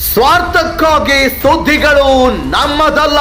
ಸ್ವಾರ್ಥಕ್ಕಾಗಿ ಸುದ್ದಿಗಳು ನಮ್ಮದಲ್ಲ.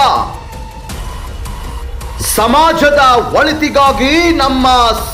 ಸಮಾಜದ ಒಳಿತಿಗಾಗಿ ನಮ್ಮ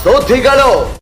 ಸುದ್ದಿಗಳು.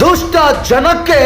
ದುಷ್ಟ ಜನಕ್ಕೆ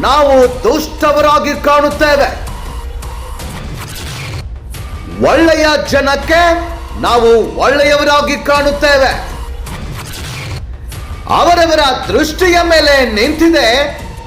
ನಾವು ದುಷ್ಟವರಾಗಿ ಕಾಣುತ್ತೇವೆ. ಒಳ್ಳೆಯ ಜನಕ್ಕೆ ನಾವು ಒಳ್ಳೆಯವರಾಗಿ ಕಾಣುತ್ತೇವೆ. ಅವರವರ ದೃಷ್ಟಿಯ ಮೇಲೆ ನಿಂತಿದೆ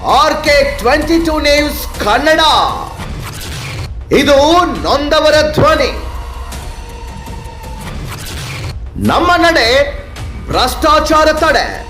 R K twenty two news Kannada. ಇದು ನೊಂದವರ ಧ್ವನಿ. ನಮ್ಮ ನಡೆ ಭ್ರಷ್ಟಾಚಾರ ತಡೆ.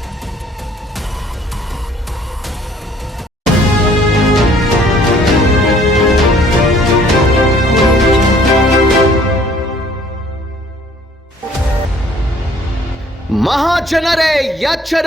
ಮಹಾಜನರೇ ಎಚ್ಚರ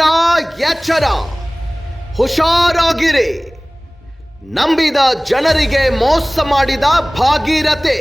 ಎಚ್ಚರ. ಹುಷಾರಾಗಿರಿ. ನಂಬಿದ ಜನರಿಗೆ ಮೋಸ ಮಾಡಿದ ಭಾಗೀರಥೆ.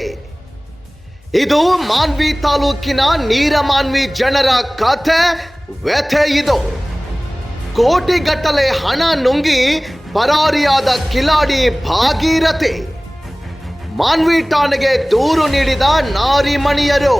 ಇದು ಮಾನ್ವಿ ತಾಲೂಕಿನ ನೀರಮಾನ್ವಿ ಜನರ ಕಥೆ, ವ್ಯಥೆ ಇದು. ಕೋಟಿಗಟ್ಟಲೆ ಹಣ ನುಂಗಿ ಪರಾರಿಯಾದ ಕಿಲಾಡಿ ಭಾಗೀರಥೆ. ಮಾನ್ವಿ ಠಾಣೆಗೆ ದೂರು ನೀಡಿದ ನಾರಿಮಣಿಯರು.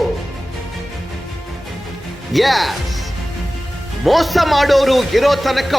ಮೋಸ ಮಾಡೋರು ಇರೋ ತನಕ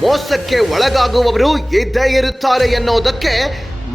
ಮೋಸಕ್ಕೆ ಒಳಗಾಗುವವರು ಇದ್ದೇ ಇರುತ್ತಾರೆ ಎನ್ನುವುದಕ್ಕೆ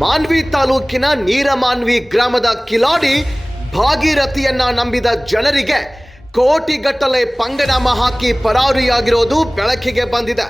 ಮಾನ್ವಿ ತಾಲೂಕಿನ ನೀರಮಾನ್ವಿ ಗ್ರಾಮದ ಕಿಲಾಡಿ ಭಾಗೀರಥಿಯನ್ನ ನಂಬಿದ ಜನರಿಗೆ ಕೋಟಿಗಟ್ಟಲೆ ಪಂಗನಾಮ ಹಾಕಿ ಪರಾರಿಯಾಗಿರೋದು ಬೆಳಕಿಗೆ ಬಂದಿದೆ.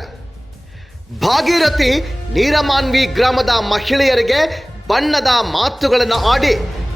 ಭಾಗೀರಥಿ ನೀರಮಾನ್ವಿ ಗ್ರಾಮದ ಮಹಿಳೆಯರಿಗೆ ಬಣ್ಣದ ಮಾತುಗಳನ್ನು ಆಡಿ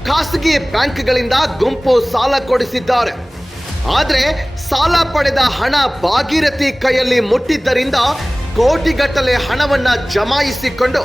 ಖಾಸಗಿ ಬ್ಯಾಂಕ್ಗಳಿಂದ ಗುಂಪು ಸಾಲ ಕೊಡಿಸಿದ್ದಾರೆ. ಆದರೆ ಸಾಲ ಪಡೆದ ಹಣ ಭಾಗೀರಥಿ ಕೈಯಲ್ಲಿ ಮುಟ್ಟಿದ್ದರಿಂದ ಕೋಟಿಗಟ್ಟಲೆ ಹಣವನ್ನ ಜಮಾಯಿಸಿಕೊಂಡು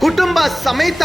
ಕುಟುಂಬ ಸಮೇತ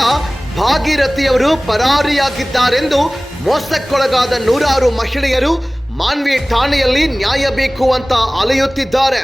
ಭಾಗೀರಥಿಯವರು ಪರಾರಿಯಾಗಿದ್ದಾರೆಂದು ಮೋಸಕ್ಕೊಳಗಾದ ನೂರಾರು ಮಹಿಳೆಯರು ಮಾನ್ವಿ ಠಾಣೆಯಲ್ಲಿ ನ್ಯಾಯ ಬೇಕು ಅಂತ ಅಲೆಯುತ್ತಿದ್ದಾರೆ.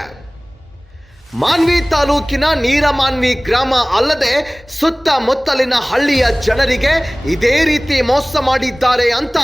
ಮಾನ್ವಿ ತಾಲೂಕಿನ ನೀರಮಾನ್ವಿ ಗ್ರಾಮ ಅಲ್ಲದೆ ಸುತ್ತಮುತ್ತಲಿನ ಹಳ್ಳಿಯ ಜನರಿಗೆ ಇದೇ ರೀತಿ ಮೋಸ ಮಾಡಿದ್ದಾರೆ ಅಂತ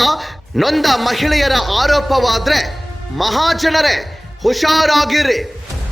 ನೊಂದ ಮಹಿಳೆಯರ ಆರೋಪವಾದ್ರೆ ಮಹಾಜನರೇ ಹುಷಾರಾಗಿರಿ.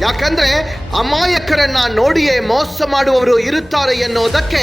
ಯಾಕಂದ್ರೆ ಅಮಾಯಕರನ್ನ ನೋಡಿಯೇ ಮೋಸ ಮಾಡುವವರು ಇರುತ್ತಾರೆ ಎನ್ನುವುದಕ್ಕೆ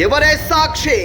ಇವರೇ ಸಾಕ್ಷಿ.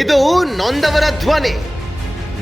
ಇದು ನೊಂದವರ ಧ್ವನಿ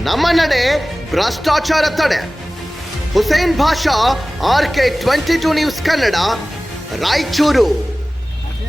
ನಮ್ಮ ನಡೆ ಭ್ರಷ್ಟಾಚಾರ ತಡೆ. Hussain Basha R K twenty two news Kannada Raichur.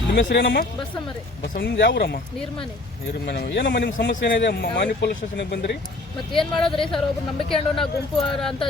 ನಿಮ್ಮ ಹೆಸರು ಏನಮ್ಮ? ಬಸ್ಸಮ್ಮ ರೀ. ಬಸ್ ನಿಮ್ದು ಯಾವ ಊರಮ್ಮ? ನೀರ್ಮನೆ. ನೀರು ಏನಮ್ಮ ನಿಮ್ಮ ಸಮಸ್ಯೆ ಏನಿದೆ? ಮಾನಿ ಪೊಲೀಸ್ ಸ್ಟೇಷನ್ಗೆ ಬಂದ್ರಿ? ಮತ್ತೆ ಏನ್ ಮಾಡೋದ್ರಿ ಸರ್? ಒಬ್ರು ನಂಬಿಕೆಂಡು ನಾವು ಗುಂಪು ಅವ್ರ ಅಂತ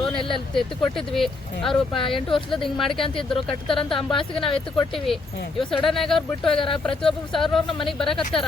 ಲೋನ್ ಎಲ್ಲ ಎತ್ತಿ ಕೊಟ್ಟಿದ್ವಿ ಅವ್ರು ಎಂಟು ವರ್ಷದ ಹಿಂಗ್ ಮಾಡ್ಕೊಂತಿದ್ರು ಕಟ್ತಾರಂತ ಅಂಬಾಸಿಗೆ ನಾವ್ ಎತ್ತಿ ಕೊಟ್ಟಿವಿ ಇವ್ ಸಡನ್ ಆಗಿ ಅವ್ರು ಬಿಟ್ಟು ಹೋಗ್ಯಾರ. ಪ್ರತಿಯೊಬ್ಬರು ಸರ್ ಅವ್ರ ನಮ್ಮ ಮನೆಗೆ ಬರಕತ್ತಾರ.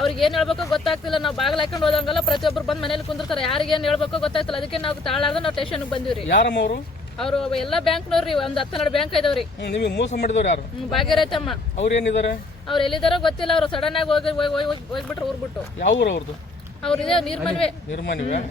ಅವ್ರಿಗೆ ಏನ್ ಹೇಳ್ಬೇಕೋ ಗೊತ್ತಾಗ್ತಿಲ್ಲ. ನಾವ್ ಬಾಗ್ಲ ಹಾಕೊಂಡು ಹೋದಂಗಲ್ಲ ಪ್ರತಿಯೊಬ್ರು ಬಂದ್ ಮನೇಲಿ ಕುಂದಿರ್ತಾರೆ. ಯಾರಿಗೆ ಏನ್ ಹೇಳ್ಬೇಕೋ ಗೊತ್ತಾಗ್ತಿಲ್ಲ. ಅದಕ್ಕೆ ನಾವು ತಾಳಾರ್ದ ನಾವು ಸ್ಟೇಷನ್ ಬಂದಿವ್ರಿ. ಯಾರಮ್ಮವ್ರು ಅವರು? ಎಲ್ಲಾ ಬ್ಯಾಂಕ್ ನೋಡ್ರಿ ಒಂದ್ ಹತ್ತೆರಡು ಬ್ಯಾಂಕ್ ಇದಾವ್ರಿ. ನಿಮಗೆ ಮೋಸ ಮಾಡಿದವ್ರು ಯಾರು? ಭಾಗ್ಯರೈತಮ್ಮ. ಅವ್ರು ಏನಿದ್ದಾರೆ ಅವ್ರು ಎಲ್ಲಿದಾರೋ ಗೊತ್ತಿಲ್ಲ. ಅವ್ರು ಸಡನ್ ಆಗಿ ಹೋಗಿ ಹೋಗಿ- ಹೋಗಿ- ಹೋಗ್ಬಿಟ್ರು ಊರ್ಬಿಟ್ಟು ಯಾವ ಊರು ಅವ್ರದ್ದು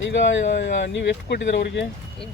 ಈಗ ನೀವು ಎಷ್ಟು ಕೊಟ್ಟಿದ್ದೀರ ಅವ್ರಿಗೆ?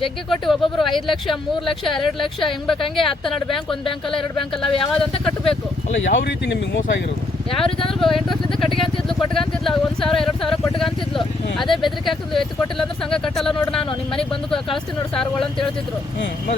ಜಗ್ಗಿ ಕೊಟ್ಟು ಒಬ್ಬೊಬ್ರು ಐದ್ ಲಕ್ಷ ಮೂರ್ ಲಕ್ಷ ಎರಡ್ ಲಕ್ಷ ಹೆಂಗ್ ಬೇಕಂಗೆ ಹತ್ತೆರಡು ಬ್ಯಾಂಕ್ ಒಂದ್ ಬ್ಯಾಂಕ್ ಅಲ್ಲ ಎರಡು ಬ್ಯಾಂಕ್ ಅಲ್ಲ ಅವು ಯಾವ್ದಂತ ಕಟ್ಟಬೇಕು ಅಲ್ಲ ಯಾವ ರೀತಿ ನಿಮಗೆ ಮೋಸ ಆಗಿರೋದು? ಯಾವ ರೀತಿ ಅಂದ್ರೆ ಎಂಟು ವರ್ಷದಿಂದ ಕಟ್ಕೊಂತಿದ್ಲು ಕೊಟ್ಕೊಂತಿದ್ಲು ಒಂದ್ ಸಾವಿರ ಎರಡ್ ಸಾವಿರ ಕೊಟ್ಕೊಂತಿದ್ಲು ಅದೇ ಬೆದರಿಕೆ ಹಾಕಿದ್ಲು ಎತ್ತು ಕೊಟ್ಟಿಲ್ಲ ಅಂದ್ರೆ ಸಂಘ ಕಟ್ಟಲ್ಲ ನೋಡು ನಾನು ನಿಮ್ ಮನೆಗೆ ಬಂದು ಕಳಿಸ್ತೀನಿ ನೋಡಿ ಸಾರುಗಳು ಅಂತ ಹೇಳ್ತಿದ್ರು.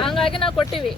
ಹಂಗಾಗಿ ನಾವು ಕೊಟ್ಟಿವಿ.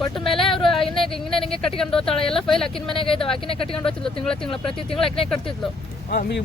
ಕೊಟ್ಟ ಮೇಲೆ ಅವರು ಇನ್ನೇ ಇನ್ನೇ ನಿಂಗೆ ಕಟ್ಕೊಂಡು ಹೋಗ್ತಾಳೆ ಎಲ್ಲ ಫೈಲ್ ಅಕ್ಕಿನ ಮನೆಗೆ ಇದ್ದಾವೆ ಅಕ್ಕಿನೇ ಕಟ್ಕೊಂಡು ಹೋಗ್ತಿದ್ಲು ತಿಂಗಳ ತಿಂಗಳ ಪ್ರತಿ ತಿಂಗಳ ಅಕ್ಕಿನೇ ಕಟ್ತಿದ್ಲು.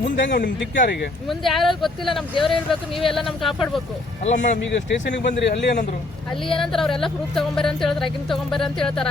ಮುಂದೆ ಹೆಂಗ ನಿಮ್ಮ ದಿಕ್ಕ ಯಾರಿಗೆ? ಮುಂದೆ ಯಾರು ಗೊತ್ತಿಲ್ಲ ನಮ್ ದೇವ್ರೇ ಹೇಳ್ಬೇಕು ನೀವೆಲ್ಲ ನಮ್ ಕಾಪಾಡ್ಬೇಕು. ಅಲ್ಲ ಮೇಡಮ್ ಈಗ ಸ್ಟೇಷನ್ಗೆ ಬಂದ್ರಿ ಅಲ್ಲಿ ಏನಂದ್ರು? ಅಲ್ಲಿ ಏನಂತಾರೆ ಅವರೆಲ್ಲ ಪ್ರೂಫ್ ತಗೊಂಬರ ಅಂತ ಹೇಳ್ತಾರೆ ಅಗಿನ್ ತಗೊಂಬರ ಅಂತ ಹೇಳ್ತಾರ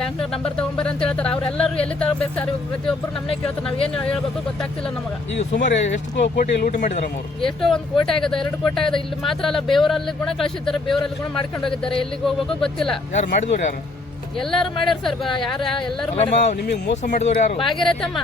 ಬ್ಯಾಂಕ್ ನಂಬರ್ ತಗೊಂಬರ ಅಂತ ಹೇಳ್ತಾರ ಅವ್ರೆಲ್ಲರೂ ಎಲ್ಲಿ ತಗೋಬೇಕು ಸರ್ ಪ್ರತಿಯೊಬ್ಬರು ನಮ್ನೇ ಕೇಳ್ತಾರೆ ನಾವ್ ಏನ್ ಹೇಳ್ಬೇಕು ಗೊತ್ತಾಗ್ತಿಲ್ಲ ನಮಗ. ಈಗ ಸುಮಾರು ಎಷ್ಟು ಕೋಟಿ ಲೂಟಿ ಮಾಡಿದಾರಮ್ಮ ಅವರು? ಎಷ್ಟೋ ಒಂದು ಕೋಟೆ ಆಗದ ಎರಡು ಕೋಟಿ ಆಗದ ಇಲ್ಲಿ ಮಾತ್ರ ಅಲ್ಲ ಬೇವರಲ್ಲಿ ಗುಣ ಕಳಿಸಿದ್ದಾರೆ ಬೇವರಲ್ಲಿ ಗುಣ ಮಾಡ್ಕೊಂಡು ಹೋಗಿದ್ದಾರೆ ಎಲ್ಲಿಗೆ ಹೋಗ್ಬೇಕು ಗೊತ್ತಿಲ್ಲ. ಯಾರು ಮಾಡಿದವ್ರು ಯಾರು? ಎಲ್ಲರೂ ಮಾಡ್ಯಾರ ಸರ್ ಯಾರ ಎಲ್ಲರೂ ಮಾಡ್ಯಾರ. ನಿಮಗೆ ಮೋಸ ಮಾಡಿದವ್ರು ಯಾರು? ಭಾಗಿರಥಮ್ಮ.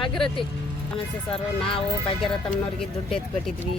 ಭಾಗಿರಥಿ. ನಮಸ್ತೆ ಸರ್. ನಾವು ಭಾಗ್ಯರಥಮ್ಮನವ್ರಿಗೆ ದುಡ್ಡು ಎತ್ಕೊಟ್ಟಿದ್ವಿ.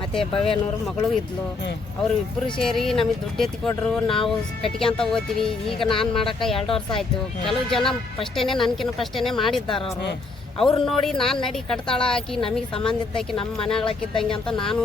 ಮತ್ತೆ ಭವ್ಯನವ್ರ ಮಗಳು ಇದ್ಲು. ಅವರು ಇಬ್ಬರು ಸೇರಿ ನಮಗೆ ದುಡ್ಡು ಎತ್ತಿ ನಾವು ನಾವು ಅಂತ ಹೋಗ್ತೀವಿ. ಈಗ ನಾನು ಮಾಡಕ್ಕೆ ಎರಡು ವರ್ಷ ಆಯ್ತು. ಕೆಲವು ಜನ ಫಸ್ಟೇನೆ ನನ್ಕಿನ ಫಸ್ಟೇನೆ ಮಾಡಿದ್ದಾರೆ ಅವರು. ಅವ್ರು ನೋಡಿ ನಾನು ನಡಿ ಕಟ್ತಾಳ ಹಾಕಿ ನಮಗೆ ಸಂಬಂಧ ಇದ್ದಾಕಿ ನಮ್ಮ ಮನೆಗಳಾಕಿದ್ದಂಗೆ ಅಂತ ನಾನು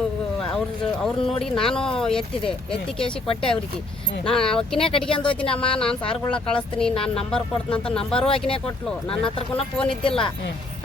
ಅವ್ರ ಅವ್ರನ್ನ ನೋಡಿ ನಾನು ಎತ್ತಿದೆ. ಎತ್ತಿ ಕೇಸಿ ಕೊಟ್ಟೆ ಅವ್ರಿಗೆ. ನಾ ಅಕ್ಕಿನೇ ಕಟ್ಕೊಂಡು ಹೋಗ್ತೀನಿ ಅಮ್ಮ ನಾನು ಸಾರ್ಗಳ ಕಳಿಸ್ತೀನಿ ನಾನು ನಂಬರ್ ಕೊಡ್ತೀನಿ ಅಂತ ನಂಬರು ಆಕಿನೇ ಕೊಟ್ಲು. ನನ್ನ ಹತ್ರ ಕೂಡ ಫೋನ್ ಇದ್ದಿಲ್ಲ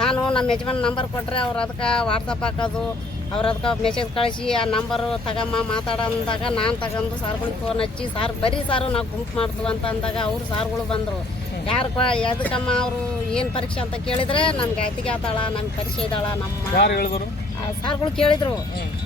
ನಾನು ನಮ್ಮ ಯಜಮಾನ್ ನಂಬರ್ ಕೊಟ್ಟರೆ ಅವ್ರು ಅದಕ್ಕೆ ವಾಟ್ಸಪ್ ಹಾಕೋದು ಅವ್ರು ಅದಕ್ಕೆ ಮೆಸೇಜ್ ಕಳಿಸಿ ಆ ನಂಬರು ತಗಮ್ಮ ಮಾತಾಡ ಅಂದಾಗ ನಾನು ತಗೊಂಡು ಸಾರ್ಗಳಿಗೆ ಫೋನ್ ಹಚ್ಚಿ ಸಾರ್ ಬರೀ ಸಾರು ನಾವು ಗುಂಪು ಮಾಡ್ತು ಅಂತ ಅಂದಾಗ ಅವ್ರು ಸಾರ್ಗಳು ಬಂದರು. ಯಾರು ಎದಕ್ಕಮ್ಮ ಅವರು ಏನು ಪರೀಕ್ಷೆ ಅಂತ ಕೇಳಿದ್ರೆ ನಮ್ಗೆ ಅತಿಗೆ ಆತಾಳ ನಮ್ಗೆ ಪರೀಕ್ಷೆ ಇದ್ದಾಳ ನಮ್ಮ ಯಾರು ಹೇಳಿದ್ರು ಸಾರ್ಗಳು ಕೇಳಿದ್ರು.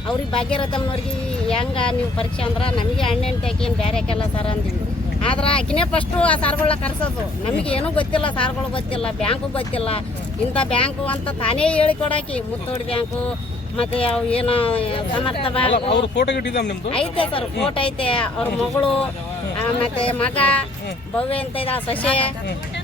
ಅವ್ರಿಗೆ ಭಾಗ್ಯರಥಮ್ನವ್ರಿಗೆ ಹೆಂಗ ನೀವು ಪರೀಕ್ಷೆ ಅಂದ್ರೆ ನಮಗೆ ಹಣ್ಣೆಣ್ಣೆ ಹಾಕಿ ಏನು ಬೇರೆ ಹಾಕಲ್ಲ ಸರ್ ಅಂದಿವಿ ಆದ್ರೆ ಆಕಿನೇ ಫಸ್ಟು ಆ ಸಾರ್ಗಳನ್ನ ಕರ್ಸೋದು. ನಮಗೆ ಏನೂ ಗೊತ್ತಿಲ್ಲ ಸಾರ್ಗಳು ಗೊತ್ತಿಲ್ಲ ಬ್ಯಾಂಕು ಗೊತ್ತಿಲ್ಲ. ಇಂಥ ಬ್ಯಾಂಕು ಅಂತ ತಾನೇ ಹೇಳಿ ಕೊಡಾಕಿ ಮುತ್ತೋಡಿ ಬ್ಯಾಂಕು ಮತ್ತೆ ಅವು ಏನೋ ಸಮರ್ಥ ಬ್ಯಾಂಕ್. ಐತೆ ಸರ್ ಫೋಟೋ ಐತೆ. ಅವ್ರ ಮಗಳು ಮತ್ತೆ ಮಗ ಭವ್ಯ ಅಂತ ಇದ ಸೊಸೆ.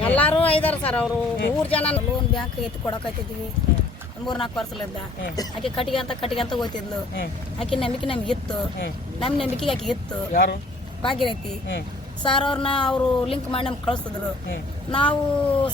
ಎಲ್ಲರೂ ಐದಾರ ಸರ್ ಅವರು. ಮೂರು ಜನ ಲೋನ್ ಬ್ಯಾಂಕ್ ಎತ್ತಿ ಕೊಡಕತ್ತಿದ್ವಿ. ಮೂರ್ ನಾಲ್ಕು ವರ್ಷಲಿದ್ದ ಆಕೆ ಕಟ್ಟಿಗೆ ಅಂತ ಕಟ್ಟಿಗೆ ಅಂತ ಹೋಗ್ತಿದ್ಲು. ಆಕೆ ನಂಬಿಕೆ ನಮ್ಗೆ ಇತ್ತು. ನಮ್ಮ ನಂಬಿಕೆಗೆ ಆಕೆ ಇತ್ತು. ಭಾಗ್ಯ ಹ್ಮ್. ಸಾರ್ ಅವ್ರನ್ನ ಅವರು ಲಿಂಕ್ ಮಾಡಿ ನಮ್ಗೆ ಕಳಿಸಿದ್ರು. ನಾವು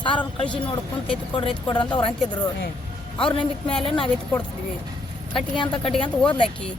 ಸಾರ್ ಅವ್ರನ್ನ ಕಳಿಸಿ ನೋಡಿ ಕುಂತ ಎತ್ತಿ ಕೊಡ್ರಿ ಎತ್ತಿ ಕೊಡ್ರಿ ಅಂತ ಅವ್ರು ಅಂತಿದ್ರು. ಅವ್ರ ನಂಬಿಕೆ ಮೇಲೆ ನಾವು ಎತ್ತಿ ಕೊಡ್ತಿದ್ವಿ ಕಟ್ಟಿಗೆ ಅಂತ ಕಟ್ಟಿಗೆ ಅಂತ ಓದ್ಲಾಕಿ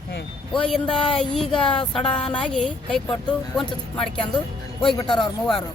ಹೋಗಿಂದ ಈಗ ಸಡನ್ ಆಗಿ ಕೈ ಕೊಟ್ಟು ಫೋನ್ ಸ್ವಿಚ್ ಮಾಡ್ಕೊಂಡು ಹೋಗ್ಬಿಟ್ಟಾರ ಅವ್ರ ಮೂವರು.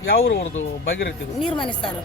ನೀರ್ಮನಿ ಸರ್.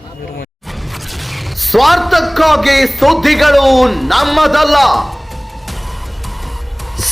ಸ್ವಾರ್ಥಕ್ಕಾಗಿ ಸುದ್ದಿಗಳು ನಮ್ಮದಲ್ಲ.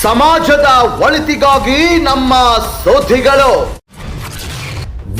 ಸಮಾಜದ ಒಳಿತಿಗಾಗಿ ನಮ್ಮ ಸುದ್ದಿಗಳು.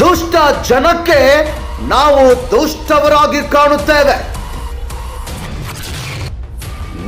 ದುಷ್ಟ ಜನಕ್ಕೆ ನಾವು ದುಷ್ಟವರಾಗಿ ಕಾಣುತ್ತೇವೆ.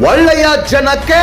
ಒಳ್ಳೆಯ ಜನಕ್ಕೆ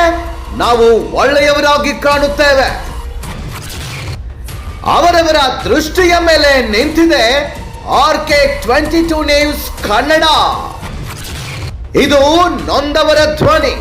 ನಾವು ಒಳ್ಳೆಯವರಾಗಿ ಕಾಣುತ್ತೇವೆ. ಅವರವರ ದೃಷ್ಟಿಯ ಮೇಲೆ ನಿಂತಿದೆ R K twenty two news Kannada. ಇದು ನೊಂದವರ ಧ್ವನಿ.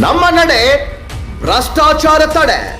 ನಮ್ಮ ನಡೆ ಭ್ರಷ್ಟಾಚಾರ ತಡೆ.